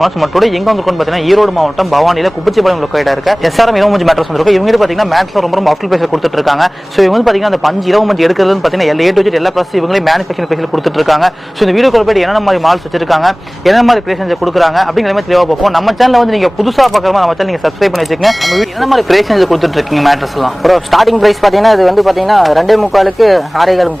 மட்டோட எங்க வந்திருக்கோம் பார்த்தீங்கன்னா ஈரோடு மாவட்டம் பவானியில குப்பச்சிபாளையம் லொக்கேட்டா இருக்க. எஸ்ஆர்எம் இரவு மேட்ரஸ் வந்திருக்கும் இவங்க பார்த்தீங்கன்னா மேட்ச்ல ரொம்ப ரொம்ப ஆஃப்டர் பிரைஸ் கொடுத்துட்டு இருக்காங்க. ஸோ இவங்க வந்து பார்த்தீங்கன்னா அந்த பஞ்சு இரவு மஞ்சு எடுக்கிறதுன்னு பார்த்தீங்கன்னா எல்லா ஏ டு எல்லா ப்ளஸ் இவங்களே மேனுஃபேக்சரிங் பிரைஸில் கொடுத்துட்டு இருக்காங்க. ஸோ இந்த வீடியோ போயிட்டு என்னென்ன மாதிரி மால்ஸ் வச்சிருக்காங்க என்ன மாதிரி பிரைஸ் கொடுக்குறாங்க அப்படிங்கிற மாதிரி தெளிவாக பார்ப்போம். நம்ம சேனல் வந்து நீங்க புதுசா பார்க்குற மாதிரி நம்ம சேனல் நீங்க சப்ஸ்கிரைப் பண்ணி வச்சுக்கங்க. நம்ம வீடியோ என்ன மாதிரி பிரைஸ் கொடுத்துட்டு இருக்கீங்க மேட்ரஸ் எல்லாம்? ப்ரோ ஸ்டார்டிங் பிரைஸ் பார்த்தீங்கன்னா இது வந்து பார்த்தீங்கன்னா ரெண்டே முக்காலுக்கு ஆறேகாலுங்க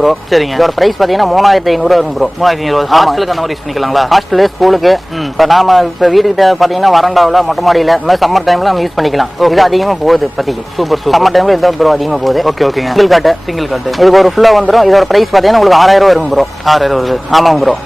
ப்ரோ சரிங்க. இதோட பிரைஸ் பார்த்தீங்கன்னா மூணாயிரத்தி ஐநூறு வரும் ப்ரோ மூணாயிரத்தி இருபது ஹாஸ்டலுக்கு அந்த மாதிரி யூஸ் பண்ணிக்கலாங்களா? ஹாஸ்டலு ஸ்கூலுக்கு. இப்போ நாம இப்போ வீட்டுக்கு தேவை பார்த்தீங்கன்னா வறண்டாவில் மொட்டை மாடியில் இந்த மாதிரி சம்மர் டைம்ல நம்ம யூஸ் பண்ணிக்கலாம். இது அதிகமாக போகுது இப்போதைக்கு. சூப்பர் சூப்பர் சம்மர் டைம்ல இதுதான் ப்ரோ அதிகமாக போகுது. ஓகே ஓகேங்க சிங்கிள் காட்டு சிங்கிள் கார்டு இதுக்கு ஒரு ஃபுல்லாக வந்துடும் இதோட பிரைஸ் பார்த்தீங்கன்னா உங்களுக்கு ஆறாயிரம் வருங்க ப்ரோ ஆறாயிரம் வருது. ஆமாங்க ப்ரோ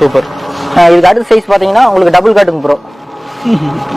சூப்பர் இதுக்கு அடுத்த சைஸ் பார்த்தீங்கன்னா உங்களுக்கு டபுள் காட்டுங்க ப்ரோ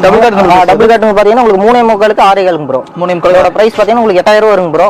டபுள் கார்டு டபுள் காட்டுங்க பார்த்தீங்கன்னா உங்களுக்கு மூணே முக்காலுக்கு ஆறே காலுங்க ப்ரோ மூணு இதோட பிரைஸ் பார்த்தீங்கன்னா உங்களுக்கு எட்டாயிரம் ரூபா வருங்க ப்ரோ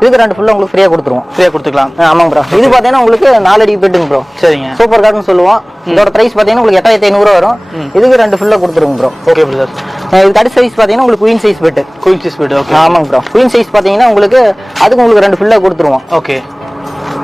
இதுக்கு ரெண்டு ஃபுல்லாக உங்களுக்கு ஃப்ரீயாக கொடுத்துருவோம். ஃப்ரீயாக கொடுத்துக்கலாம். ஆமாங்க ப்ரோ இது பார்த்தீங்கன்னா உங்களுக்கு நாலு அடி பெட்டுங்க ப்ரோ சரிங்க. சூப்பர் கார்டுன்னு சொல்லுவோம். இதோட பிரைஸ் பார்த்தீங்கன்னா உங்களுக்கு எட்டாயிரத்தி ஐநூறு வரும். இதுக்கு ரெண்டு ஃபுல்லாக கொடுத்துருங்க ப்ரோ ஓகே பிரதர் இதுக்கு அடுத்த சைஸ் பார்த்தீங்கன்னா உங்களுக்கு queen size bed queen size bed okay ஆமாங்க ப்ரோ குயின் சைஸ் பார்த்தீங்கன்னா உங்களுக்கு அதுக்கு உங்களுக்கு ரெண்டு ஃபுல்லாக கொடுத்துருவோம். ஓகே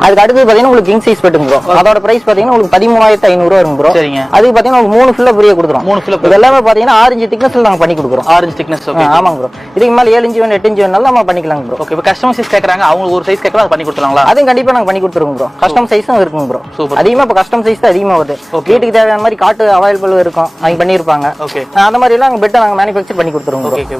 அதுக்கு அடுத்து பார்த்தீங்கன்னா உங்களுக்கு கிங் சைஸ் பெட்டுங்க ப்ரோ அதோட பிரைஸ் பார்த்தீங்கன்னா உங்களுக்கு பதிமூணாயிரத்தி ஐநூறு வரும் ப்ரோ சரிங்க. அதுக்கு பார்த்தீங்கன்னா உங்களுக்கு மூணு ஃபுல்லாக ஃப்ரீயாக கொடுத்துரும். மூணு up. இது எல்லாமே பார்த்தீங்கன்னா ஆரஞ்சு திக்னஸில் நாங்கள் பண்ணி கொடுக்குறோம். ஆரஞ்சு திக்னஸ் ஓகே ஆமாங்க ப்ரோ இதுக்கு மேலே ஏழு இன்ச்சு வேணும் எட்டு இன்ச்சு வேணாலும் நம்ம பண்ணிக்கலாங்க ப்ரோ ஓகே இப்போ கஸ்டமர் சைஸ் கேட்குறாங்க அவங்க ஒரு சைஸ் அதை பண்ணி கொடுத்துலாங்களா அதுவும் கண்டிப்பா நாங்க பண்ணி கொடுத்துருவோம் ப்ரோ கஸ்டம் சைஸும் இருக்குங்க ப்ரோ. அதிகமா இப்போ கஸ்டம் சைஸ் தான் அதிகமா வருது. வீட்டுக்கு தேவையான மாதிரி காட்டு அவைலபிள் இருக்கும். அவங்க பண்ணியிருப்பாங்க. ஓகே ஆஹ் அந்த மாதிரி எல்லாம் பெட்டை நாங்க மேனுஃபேக்சர் பண்ணி கொடுத்துருவோம் ஓகே ஓகே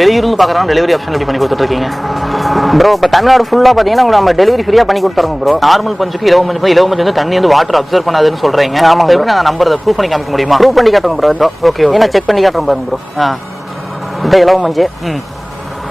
வெளியூர்ந்து பார்க்குறாங்க டெலிவரி ஆப்ஷன் எப்படி பண்ணி கொடுத்துட்ருக்கீங்க ப்ரோ இப்போ தமிழ்நாடு ஃபுல்லா பாத்தீங்கன்னா உங்களுக்கு நம்ம டெலிவரி ஃப்ரீயா பண்ணி கொடுத்துருவோம் ப்ரோ நார்மல் பஞ்சுக்கு இலவ மஞ்சு இலவ மஞ்சு வந்து தண்ணி வந்து வாட்டர் அப்சர்வ் பண்ணாதுன்னு சொல்றீங்க. ஆமாங்க அப்ப எப்படி நாங்கள் நம்பர் ப்ரூவ் பண்ணி காமிக்க முடியுமா? ப்ரூவ் பண்ணி காட்டுறோம் ப்ரோ ஓகே ஏன்னா செக் பண்ணி காட்டுறோம் பாருங்க ப்ரோ ஆ. இதான் இலவ மஞ்சு. ம்.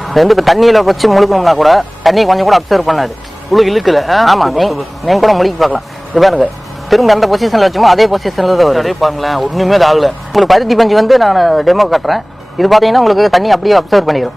இது வந்து இப்போ தண்ணியில வச்சு முழுக்கணும்னா கூட தண்ணி கொஞ்சம் கூட அப்சர்வ் பண்ணாது. உள்ள இழுக்கல ஆ? ஆமா Super, நீங்க super. நீங்க கூட முழுக்கி பார்க்கலாம். இது பாருங்க. திரும்ப எந்த பொசிஷன்ல வச்சோமோ அதே பொசிஷன்ல தான் வரும் பாருங்களேன் அது ஆகல. உங்களுக்கு பருத்தி பஞ்சு வந்து நான் டெமோ காட்டுறேன். இது பாத்தீங்கன்னா உங்களுக்கு தண்ணி அப்படியே அப்சர்வ் பண்ணிடும்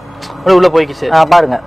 உள்ள போய்க்கிச்சு பாருங்க.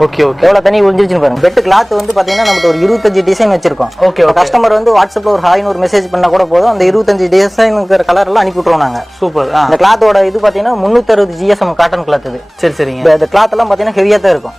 ஓகே ஓகே எவ்வளவு தண்ணி உறிஞ்சிருச்சுன்னு பாருங்க. பெட் கிளாத் வந்து பாத்தீங்கன்னா நமக்கு ஒரு இருபத்தஞ்சு டிசைன் வச்சிருக்கோம். ஓகே ஓகே கஸ்டமர் வந்து வாட்ஸ்அப்ல ஒரு ஹாய்னு ஒரு மெசேஜ் பண்ணா கூட போதும். அந்த இருபத்தஞ்சு டிசைனுங்கிற கலர் எல்லாம் அனுப்பி விட்டுருவோம் நாங்க. சூப்பர் இந்த கிளாத்தோட இது பாத்தீங்கன்னா முன்னூத்தி அறுபது ஜிஎஸ்எம் காட்டன் கிளாத் இது. சரி சரிங்க. இந்த- கிளாத் எல்லாம் பாத்தீங்கன்னா ஹெவியா தான் இருக்கும்.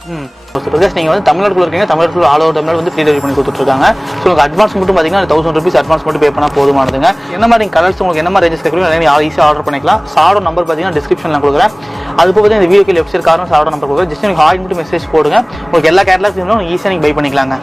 பிரதேஷ் நீங்கள் வந்து தமிழ்நாட்டுக்குள்ள இருக்கீங்க தமிழ்நாட்டுல ஆல் ஓவர் தமிழ்நாடு வந்து ஃப்ரீ டெலிவரி பண்ணி கொடுத்துருக்காங்க ஸோ உங்களுக்கு அட்வான்ஸ் மட்டும் பார்த்தீங்கன்னா தௌசண்ட் ருபீஸ் அட்வான்ஸ் மட்டும் பே பண்ணால் போதுமானதுங்க. என்ன மாதிரி கலர்ஸ் உங்களுக்கு என்ன மாதிரி ரேஞ்சஸ் கேட்குறீங்க நீங்கள் ஈஸியாக ஆர்டர் பண்ணிக்கலாம். சாடோ நம்பர் பார்த்தீங்கன்னா டிஸ்கிரிப்ஷனில் கொடுக்குறேன். அது போக பார்த்தீங்கன்னா இந்த வீடியோக்கு லெஃப்ட் சைட் காரணம் சாடோ நம்பர் கொடுக்குறேன். ஜஸ்ட் நீங்கள் ஹாய் மட்டும் மெசேஜ் போடுங்க. உங்களுக்கு எல்லா கேட்லாக்ஸ் ஈஸியாக நீங்கள் பை பண்ணிக்கலாங்க.